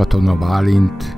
Katona Bálint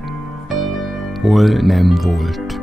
hol nem volt.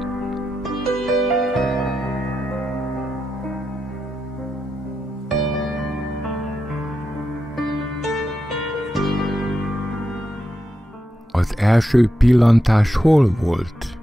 Az első pillantás hol volt?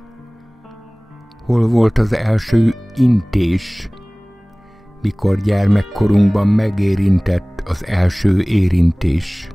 Hol volt az első intés, mikor gyermekkorunkban megérintett az első érintés?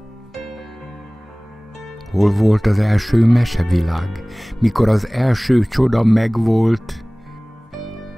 Hol volt az első mesevilág, mikor az első csoda megvolt,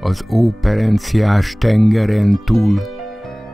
az óperenciás tengeren túl,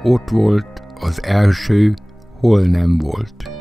ott volt az első, hol nem volt.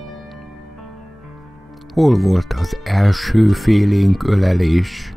Hol volt az első félénk ölelés?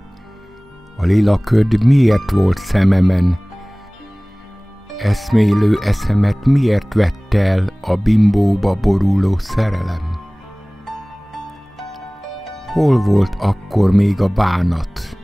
A lila köd miért volt szememen? Eszmélő eszemet miért vette el a bimbóba boruló szerelem? Hol volt akkor még a bánat?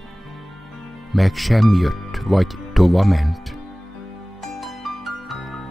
Meg sem jött, vagy tova ment?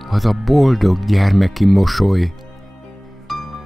Az a boldog gyermeki mosoly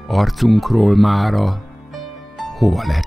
arcunkról mára 我来